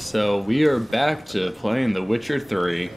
So we are back to playing The Witcher 3,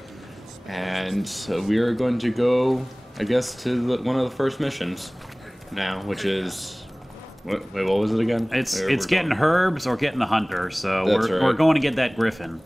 and so we are going to go, I guess, to the, one of the first missions now, which is. Wait, wait what was it again? It's it's getting going. herbs or getting the hunter. So That's we're, right. we're going to get that griffin.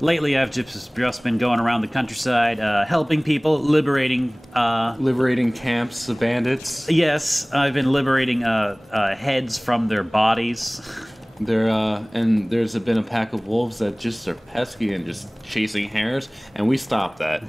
Lately, I've just just been going around the countryside, uh, helping people, liberating. Uh, liberating camps of bandits. yes, I've been liberating uh, uh, heads from their bodies. There uh, and there's been a pack of wolves that just are pesky and just chasing hares, and we stopped that.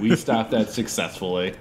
we stopped that successfully.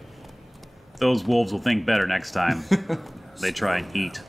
Those wolves will think better next time. they try and eat.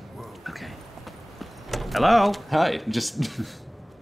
Okay. Hello. Hi, just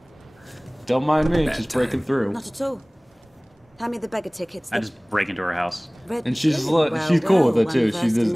don't mind me, Bad just breaking through. Not at all. Hand me the beggar tickets. I just break into her house. red And she's lily. li- she's cool with it, too. She versed in.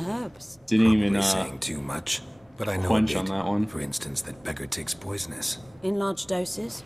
Didn't even Probably uh, saying too much, but I know quench a on bit. that one. For instance, that beggartick's poisonous. In large doses.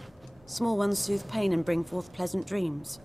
Small ones soothe pain and bring forth pleasant dreams,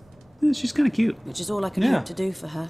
Eh, She's kind of cute. which is all I can Yeah. hope to do for her.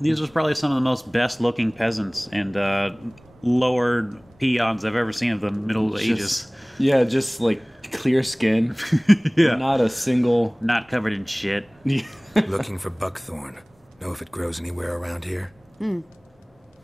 These are probably some of the most best-looking peasants and uh, lowered peons I've ever seen of the Middle Ages. yeah, just like clear skin, yeah. not a single. Not covered in shit. Looking for buckthorn. Know if it grows anywhere around here?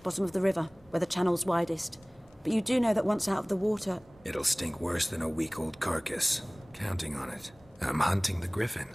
Bottom of the river, where the channel's widest. But you do know that once out of the water, It'll stink worse than a week old carcass. Counting on it. I'm hunting the griffin.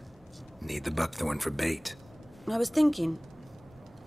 Need the buckthorn for bait. I was thinking.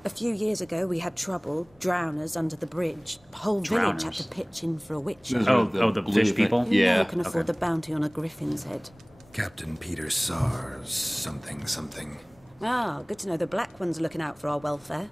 A few years ago, we had trouble, drowners under the bridge. The whole village had to pitch in for a witch. Those Oh, are oh, the blue fish thing- people? Who Yeah. now can afford okay. the bounty on a griffin's head? Captain Peter Sars, something, something. Ah, good to know the black ones are looking out for our welfare.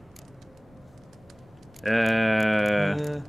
Uh,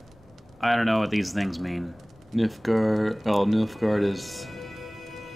I don't know what these things mean. Nilfgaard. Oh, Nilfgaard is.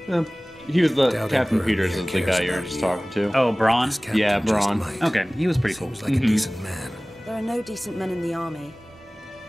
eh, he was the Doubt Captain Emperor Peters is the guy you were about just you. talking to. Oh, Braun? Yeah, just Braun. might. Okay, he was pretty cool. Seems like a decent man. There are no decent men in the army.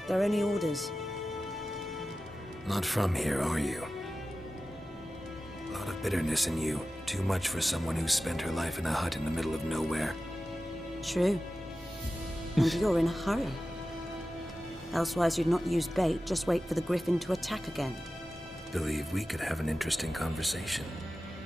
There are only orders. Not from here, are you? A lot of bitterness in you. Too much for someone who spent her life in a hut in the middle of nowhere. True. And you're in a hurry. Elsewise, you'd not use bait, just wait for the griffin to attack again. Believe we could have an interesting conversation.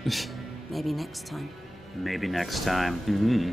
Maybe next time. Maybe next time. Mm-hmm.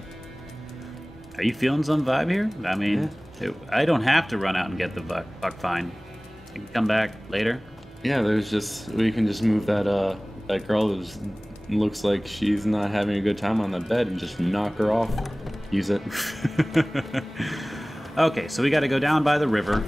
Are you feeling some vibe here? I mean, it- I don't have to run out and get the buck, buck fine. I can come back later. Yeah, there's just we can just move that uh that girl who's looks like she's not having a good time on the bed and just knock her off. Use it. Okay, so we got to go down by the river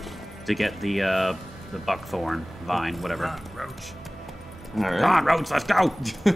to get the uh, the buckthorn vine, whatever. Roach. All right. Come on, Rhodes, let's go!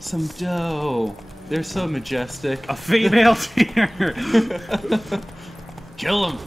Some dough. They're so majestic. A female deer. Kill him.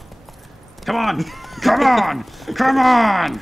Come on, come on, come on!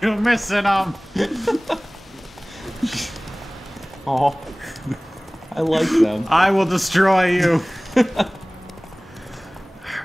You're missing them. Oh, I like them. I will destroy you. All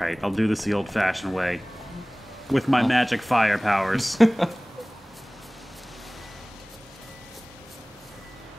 right, I'll do this the old-fashioned way, with my magic fire powers.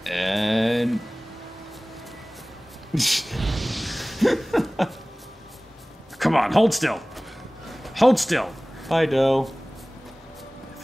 And Come on, hold still. Hold still. hi, dough.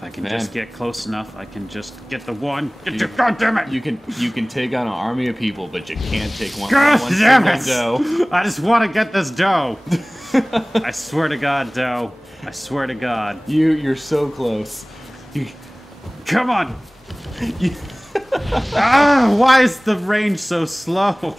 If I can Man. just get close enough, I can just get the one. Get your, God damn it! You can you can take on an army of people, but you can't take one. God one damn it! dough. I just want to get this dough. I swear to God, dough. I swear to God. You you're so close. You, Come on. ah, why is the range so slow?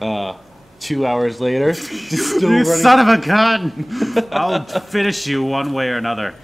two hours later, just still You running. son of a gun! I'll finish you one way or another.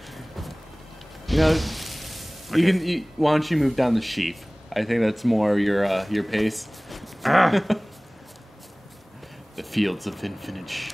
You know, you can. You, why don't you move down the sheep? I think that's more your uh, your pace. Ah. the fields of infinite sh-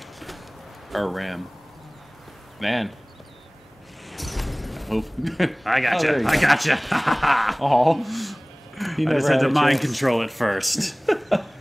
or ram. Man. I got Oh, you. I go. got you. Oh. You I just had to mind control it first.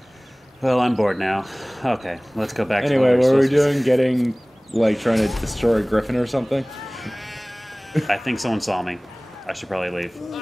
well, I'm bored now. Okay, let's go back Anyway, to what what were we we're doing? Getting like trying to destroy a griffin or something? I think someone saw me. I should probably leave. I know.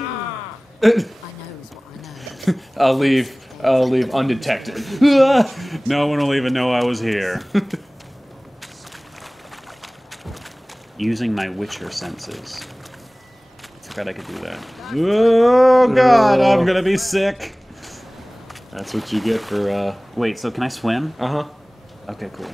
I know. I'll leave. I'll leave undetected. No one will even know I was here. Using my Witcher senses. I forgot I could do that. Oh god, I'm gonna be sick. That's what you get for, uh... Wait, so can I swim? Uh-huh. Okay, cool.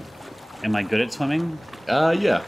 Am I good at swimming? Uh, yeah.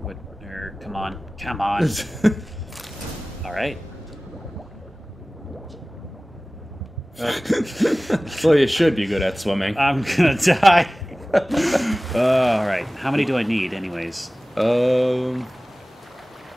What? Er, come on, come on. All right. well, you should be good at swimming. I'm gonna die. uh, all right. How many do I need, anyways? Um,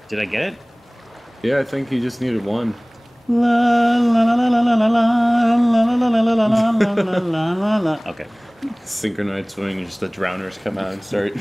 Did I get it? yeah, I think you just needed one. Okay. Synchronized swimming, and just the drowners come out and start.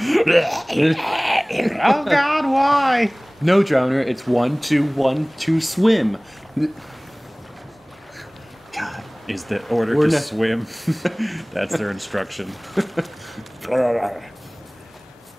Oh God, why? no drowner, it's one, two, one, two, swim. God, is the order We're to not- swim? That's their instruction.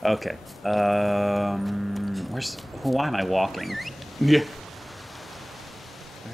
okay. Um, where's? Why am I walking? Yeah.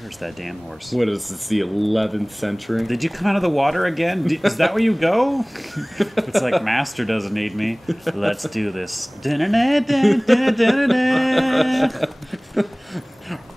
Where's that damn horse? What is this, the 11th century? Did you come out of the water again? Is that where you go? it's like Master doesn't need me. Let's do this.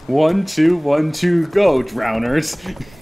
One, two, one, two, go, drowners.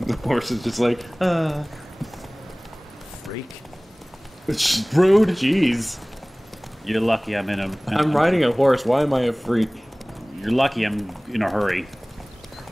the horse is just like, uh. Freak. Rude. Jeez. You're lucky I'm in a. I'm riding a horse. Why am I a freak? You're lucky I'm in a hurry.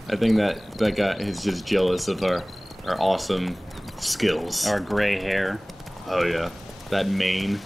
I think that that guy is just jealous of our our awesome skills. Our gray hair. oh yeah, that mane.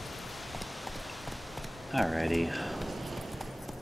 Alrighty.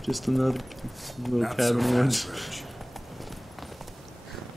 Just another little Not cabin in the woods.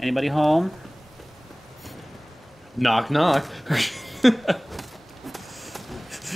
Anybody home? Knock knock.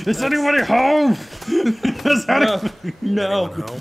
Is anybody home? Is any- no. Home?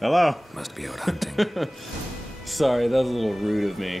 Hello. Must be out hunting. Sorry, that was a little rude of me.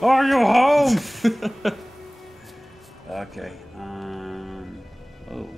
Are you home? okay. Um. Oh.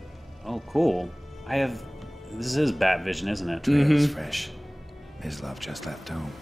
Oh, cool. I have. This is bat vision, isn't it? Trail's fresh. His love just left home.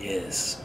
Yes.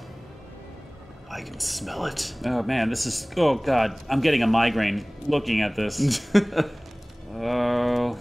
I can smell it. Oh man, this is. Oh god, I'm getting a migraine looking at this. oh.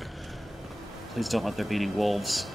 Please don't let there be any wolves.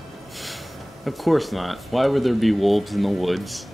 Of course not. Why would there be wolves in the woods?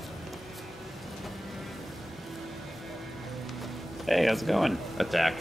Hey, how's it going? Attack.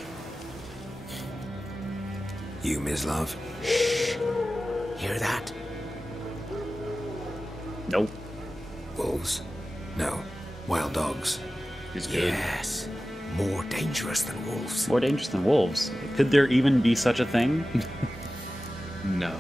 You, Ms. Love. Shh. Hear that? Nope. Wolves? No. Wild dogs. He's good. Yes. More dangerous than wolves. More dangerous than wolves. Could there even be such a thing? No.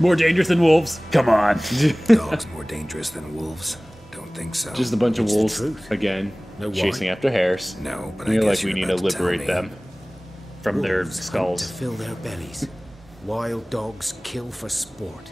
More dangerous than wolves? Come on. Dogs more dangerous than wolves? Don't think so. Just a bunch of It's the wolves again, No, chasing after hares. No, but And I you're guess like, we you're need to about to liberate them. From their Wolves hunt skulls. to fill their bellies. Wild dogs kill for sport.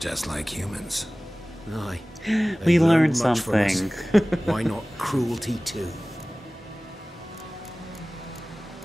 Just like humans. Aye. We learned much from us. something. Why not cruelty too?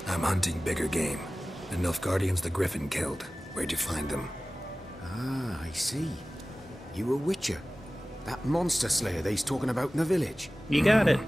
I'm hunting bigger game. The Nilfgaardians the Griffin killed. Where'd you find them? Ah, I see. You a witcher. That monster slayer they's talking about in the village. You got it.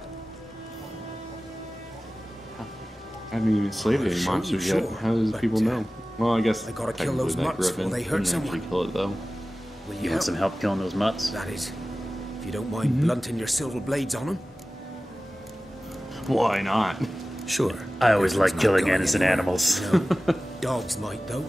I haven't even slayed any monsters you, yet. sure, How does people uh, know? Well, I guess I gotta kill technically those that mutts before griffin they hurt didn't someone. kill it though. Will you You want some help killing those mutts? That is. If you don't mind blunting your silver blades on them. Why not? Sure. I always like killing innocent anywhere. animals. No. Dogs might though.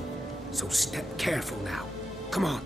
So step careful now. Come on.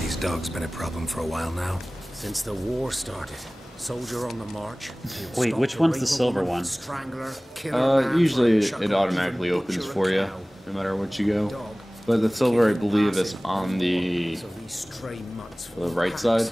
These dogs been a problem for a while now. Since the war started, soldier on the march. Wait, which one's the silver woman, one? Strangler, killer Uh, usually it, automatically opens for you, no matter what you go. But the silver, I believe, is on the So these the right packs. side.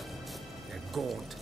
They're gaunt,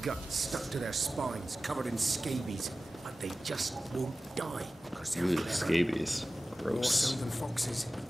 guts stuck to their spines, covered in scabies, but they just won't die because they're Ooh, clever. scabies. More Gross. so than foxes, and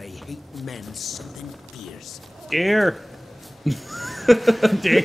they hate men something fierce. Deer. Deer.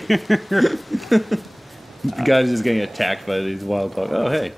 The guy's just getting attacked by these wild dogs. Oh, hey.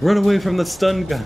Run away from the stun guy.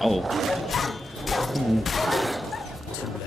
Oh.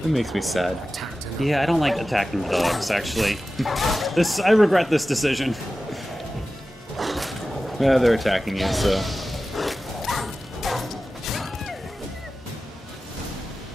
It makes me sad. Attacked. Yeah, I don't like attacking the dogs. Actually, this I regret this decision. Yeah, they're attacking you, so...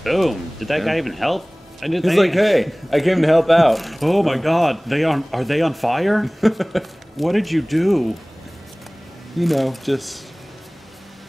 Boom! Did that yeah. guy even help? I didn't He's like, hey, I came to help out. oh my god, they are. are they on fire? what did you do? You know, just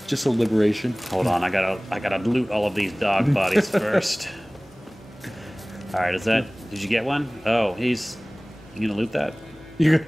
just a liberation. Hold on, I gotta I gotta loot all of these dog bodies first. all right, is that? Did you get one? Oh, he's. You gonna loot that? You.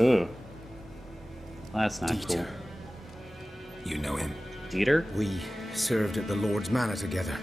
Ooh. Ugh. That's not cool. Dieter. You know him? Dieter? We served at the Lord's Manor together,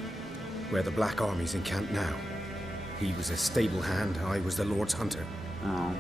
where the Black Army's encamped now. He was a stable hand, I was the Lord's hunter. Oh.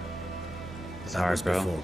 That Sorry, was bro. before.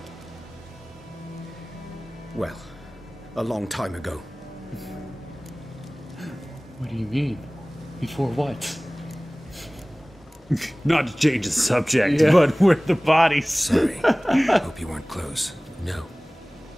Well, a long time ago. What do you mean? Before what? Not to change the subject, Yeah. but where the bodies. Sorry. Hope you weren't close. No,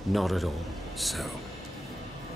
not at all. So,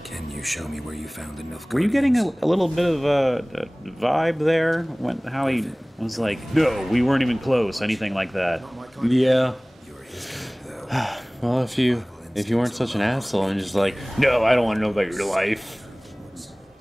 can you show me where you found the Nilfgaardians? Were you getting a, a little bit of a, a vibe there? When how he was like, no, we weren't even close, anything like that. Yeah. You're his kind, though. Well, if you if you weren't such an asshole and just like, no, I don't want to know about your life,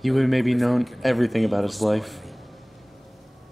you would have maybe known everything about his life.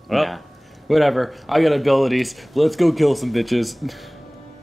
Well, Nah. Whatever. I got abilities. Let's go kill some bitches.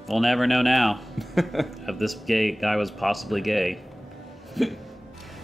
we'll never know now if this gay guy was possibly gay.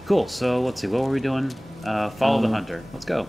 Cool. So let's see. What were we doing? Uh, follow the hunter. Let's go.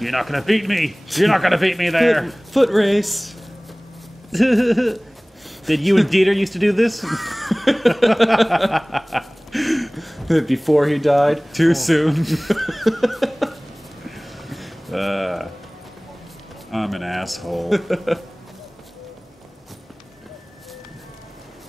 You're not gonna beat me. You're not gonna beat me there. Foot race. Did you and Dieter used to do this? Before he died. Too soon. uh, I'm an asshole.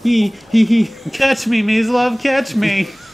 He he he. catch me, Mislav, catch me.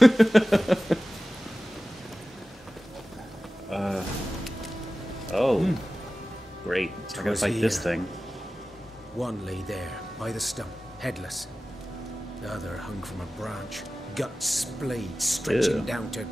uh, oh, great. So I gotta Twas fight this thing. One lay there, by the stump, headless. The other hung from a branch, guts splayed, stretching Ew. down to.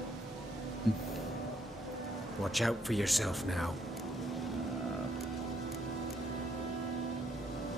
Watch out for yourself now.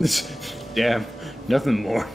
Damn. Nothing more.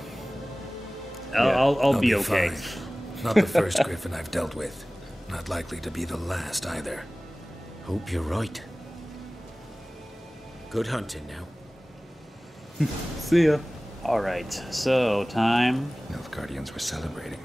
I'll, Yeah, I'll, I'll, be, okay. fine. Not the first griffin I've dealt with. Not likely to be the last either. Hope you're right. Good hunting now. See ya. All right, so time. Nilfgaardians were celebrating.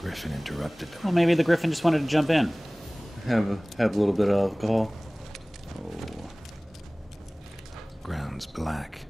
Griffin interrupted them. Well, maybe the griffin just wanted to jump in. Have a have a little bit of alcohol. Oh. Grounds black,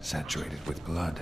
saturated with blood.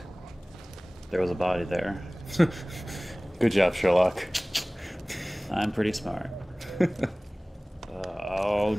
There was a body there. Good job, Sherlock. I'm pretty smart. uh, oh,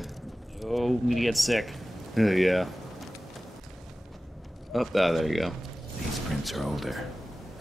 oh, I'm gonna get sick. Oh yeah. Oh, ah, there you go. These prints are older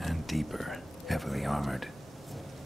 and deeper, heavily armored.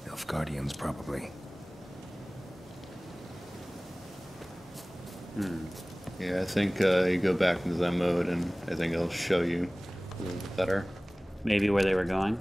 Nilfgaardians, probably. Hmm. Yeah, I think uh, you go back into that mode, and I think it'll show you a little bit better. Maybe where they were going,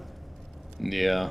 Yeah.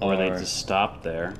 or they just stopped there.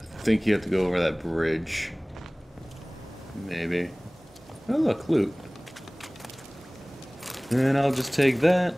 I think you have to go over that bridge. Maybe. Oh, look, loot. And I'll just take that.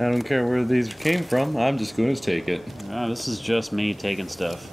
I don't care where these came from. I'm just going to take it. Oh, this is just me taking stuff.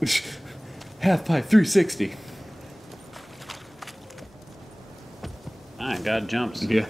Half pipe 360. I got jumps. Yeah.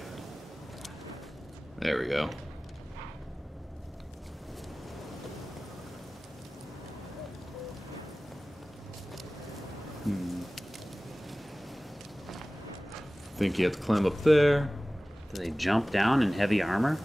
There we go. Hmm. Think you have to climb up there. Do they jump down in heavy armor?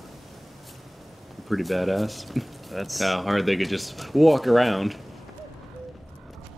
Pretty badass. That's How hard they could just walk around.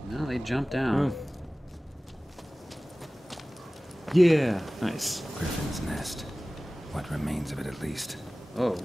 no, they jump down. Yeah. Nice. Griffin's nest. What remains of it, at least. Oh,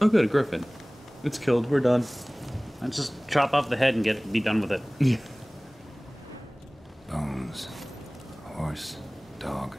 Oh, good, a griffin. It's killed. We're done. let's just chop off the head and get be done with it. Yeah. Bones. Horse. Dog.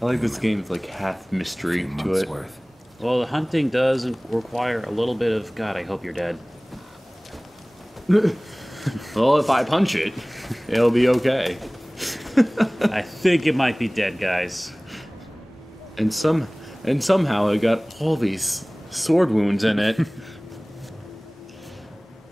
I like this game with like half mystery Few to it. worth. Well, the hunting does require a little bit of God. I hope you're dead. Well, if I punch it, it'll be okay. I think it might be dead, guys. And some, and somehow it got all these sword wounds in it.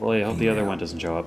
Boy, I hope the other one doesn't show up.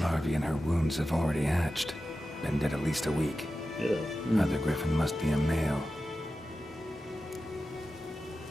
Larvae and her wounds have already hatched. Been dead at least a week. Ew. Other griffin must be a male.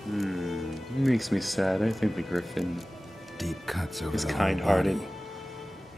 Hmm. Makes me sad. I think the griffin. Deep cuts over He's the whole kind-hearted. body.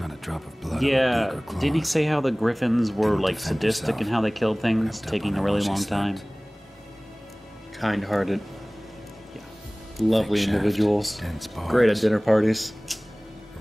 Not a drop of blood. Yeah, on a beak or didn't he say how the griffins were like sadistic himself. in how they killed things, taking a really while she long time? Kind-hearted. Yeah. Lovely Thick shaft, individuals. dense Great at dinner parties.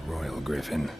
Royal griffin.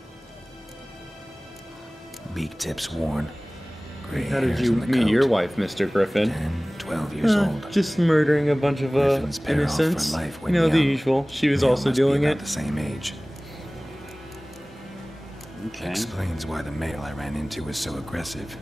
Beak tips worn. Gray How did you meet coat. your wife, Mr. Griffin? 10, 12 years Uh, old. just murdering a bunch of uh, Griffins for innocents. life You when know, the usual. She was Male also doing about it. the same age. Okay. Explains why the male I ran into was so aggressive.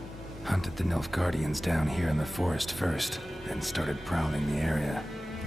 Hunted the Nilfgaardians down here in the forest first, then started prowling the area.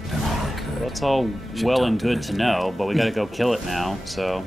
Done all I could. Well, that's all well and good to know, but we gotta go kill it now, so.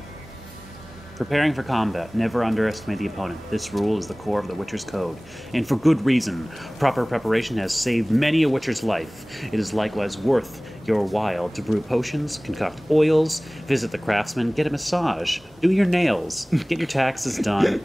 Preparing for combat. Never underestimate the opponent. This rule is the core of the Witcher's Code. And for good reason. Proper preparation has saved many a Witcher's life. It is likewise worth your while to brew potions, concoct oils, visit the craftsman, get a massage, do your nails, get your taxes done,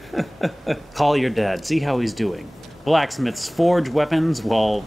call your dad, see how he's doing. Blacksmiths forge weapons while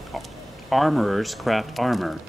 armorers craft armor.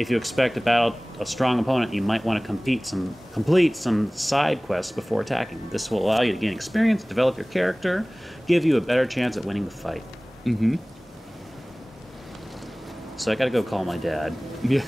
If you expect to battle a strong opponent, you might want to compete some, complete some side quests before attacking. This will allow you to gain experience, develop your character, give you a better chance at winning the fight. Mm-hmm. So I gotta go call my dad. Yeah.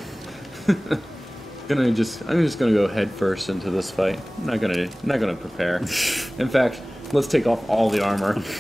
gonna just I'm just gonna go head first into this fight. I'm not gonna not gonna prepare. In fact, let's take off all the armor.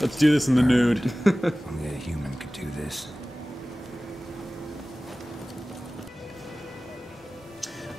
Let's do this in the nude. Only a human could do this.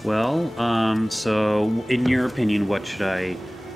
Well, um, so in your opinion, what should I?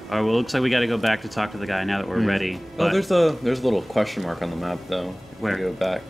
Oh, well, it looks like we gotta go back to talk to the guy now that we're ready. Oh, but- there's a there's a little question mark on the map though. If Where? go back,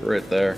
right there.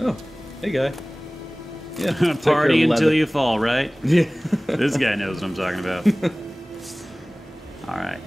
Oh, hey guy. Yeah. Party until leather- you fall, right? Yeah. this guy knows what I'm talking about. All right.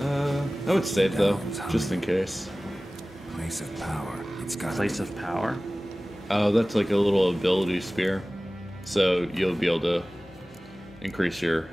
Uh, I would save though, just in case. Place of power. It's got Place of power. Oh, that's like a little ability spear. So you'll be able to increase your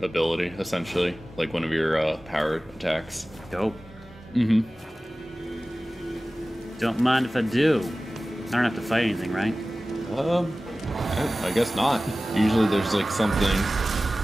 ability, essentially, like one of your uh, power attacks. Dope. Mm-hmm. Don't mind if I do. I don't have to fight anything, right? Um, I I guess not. Usually there's like something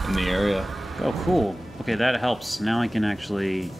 in the area. Oh, cool. Okay, that helps. Now I can actually.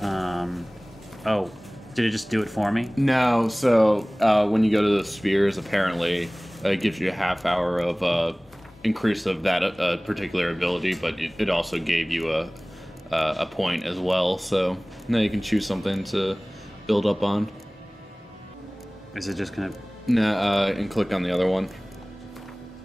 Um. Oh, did it just do it for me? No, so uh, when you go to the spheres, apparently it gives you a half hour of uh, increase of that uh, particular ability, but it, it also gave you a uh, a point as well. So now you can choose something to build up on. Is it just gonna? No, uh, and click on the other one,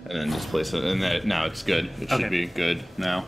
and then just place it. And that, now it's good. It should Okay. be good now.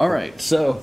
All right, so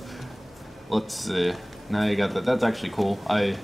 let's see. Now you got that. That's actually cool. I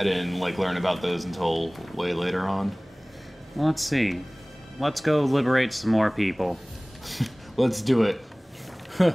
I didn't like learn about those until way later on. Well, let's see. Let's go liberate some more people. Let's do it.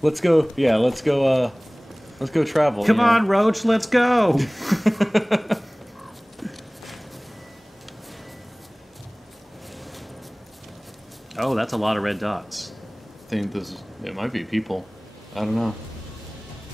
let's go. Yeah, let's go. Uh, let's go travel. Come you know? on, Roach, let's go. oh, that's a lot of red dots. I think this. It might be people. I don't know.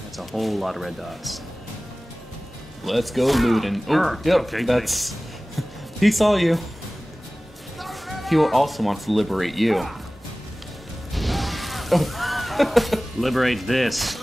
That's a whole lot of red dots. Let's go looting. Oh, yep. okay, that's. he saw you. He also wants to liberate you. Liberate this.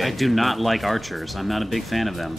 I do not like archers. I'm not a big fan of them.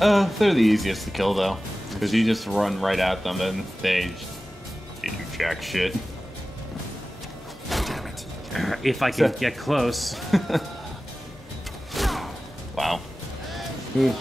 Uh, they're the easiest to kill though, because you just run right at them and they, they do jack shit. Damn it. If I can get close. Wow.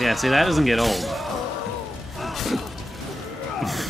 Yeah, see, that doesn't get old.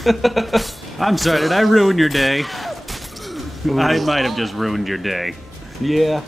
I'm sorry, did I ruin your day? I might have just ruined your day. Yeah.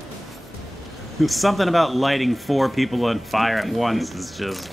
Something about lighting four people on fire at once is just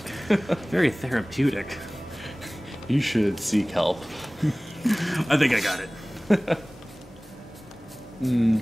very therapeutic. You should seek help. I think I got it. mm.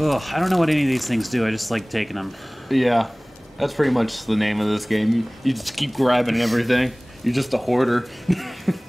Ugh, I don't know what any of these things do. I just like taking them. Yeah, that's pretty much the name of this game. You just keep grabbing everything. You're just a hoarder.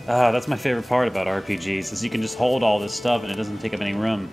Ah, that's my favorite part about RPGs is you can just hold all this stuff and it doesn't take up any room.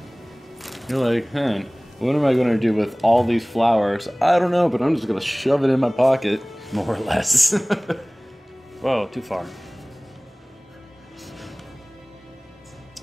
You're like, huh, what am I going to do with all these flowers? I don't know, but I'm just going to shove it in my pocket. More or less. Whoa, too far.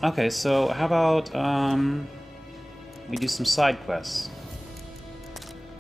Okay, so how about um, we do some side quests?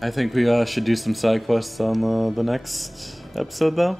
I think we uh, should do some side quests on the, the next episode, though.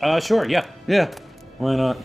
Uh, sure, yeah. Yeah, why not?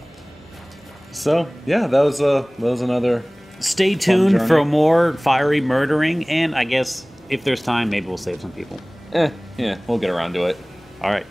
So yeah, that was uh that was another. Stay tuned for more fiery murdering, and I guess if there's time, maybe we'll save some people. Eh, yeah, we'll get around to it. All right.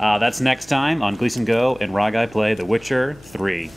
Uh, that's next time on Gleason Go and RyGuy Play The Witcher 3.